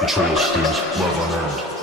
Betrayal stings, love unearned.